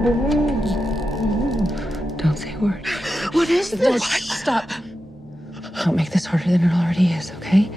Don't say a word. What is this? stop. Don't make this harder than it already is, okay?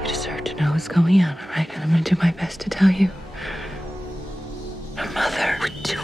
You deserve to know what's going on, all right? And I'm gonna do my best to tell you. A mother would do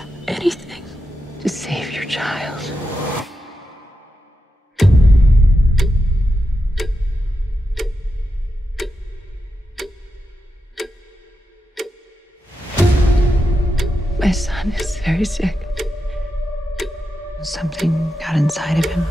My son is very sick. Something got inside of him.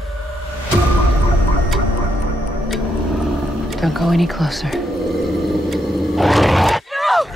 Don't go any closer. No!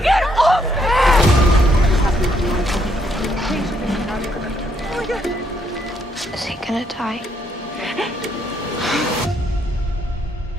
Get off me! Is he gonna die?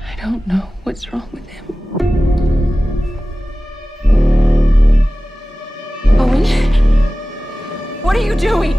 I don't know what's wrong with him. Are you doing?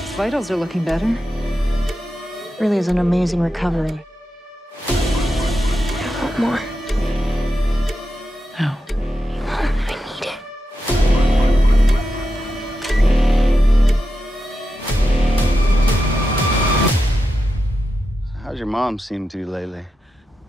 His vitals are looking better. Really is an amazing recovery. I want more. No. I need it. How's your mom seem to you lately?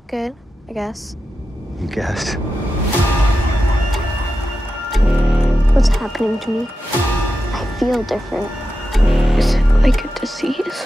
Good, I guess. You guess. What's happening to me? I feel different. Is it like a disease?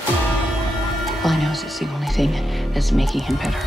All I know is it's the only thing that's making him better.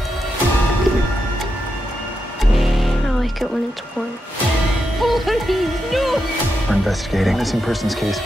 I like it when it's warm. We're investigating a missing persons case.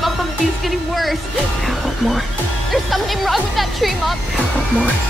Mom, he's getting worse. I want more. There's something wrong with that tree, Mom. I want more.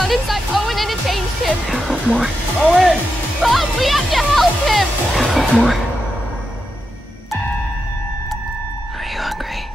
It got inside Owen and it changed him. I want more. Mom, we have to help him. I want more. Are you hungry?